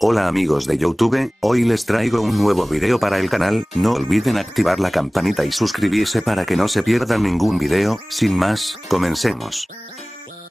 Hola amigos de Youtube, hoy les traigo un nuevo video para el canal, no olviden activar la campanita y suscribirse para que no se pierdan ningún video, sin más, comencemos.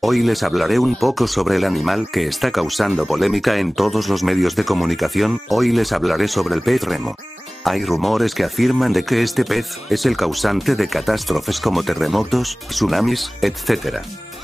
Hoy les hablaré un poco sobre el animal que está causando polémica en todos los medios de comunicación, hoy les hablaré sobre el pez remo. Hay rumores que afirman de que este pez es el causante de catástrofes como terremotos, tsunamis, etc.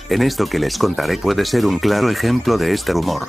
En esto que les contaré puede ser un claro ejemplo de este rumor.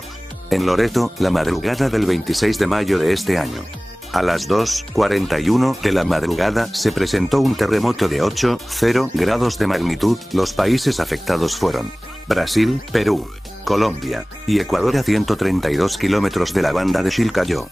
En Loreto, la madrugada del 26 de mayo de este año. A las 2.41 de la madrugada se presentó un terremoto de 8,0 grados de magnitud, los países afectados fueron Brasil, Perú, Colombia, y Ecuador a 132 kilómetros de la banda de Chilcayó.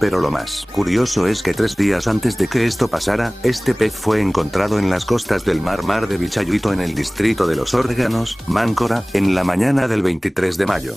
Pero lo más curioso es que tres días antes de que esto pasara, este pez fue encontrado en las costas del mar Mar de Bichayuito en el distrito de los órganos, Máncora, en la mañana del 23 de mayo.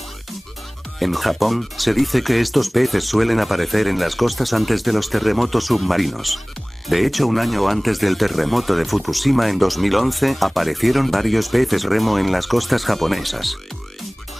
En Japón, se dice que estos peces suelen aparecer en las costas antes de los terremotos submarinos. De hecho, un año antes del terremoto de Fukushima en 2011, aparecieron varios peces remo en las costas japonesas.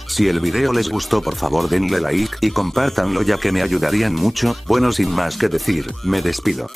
Si el video les gustó por favor denle like y compártanlo ya que me ayudarían mucho, bueno sin más que decir, me despido.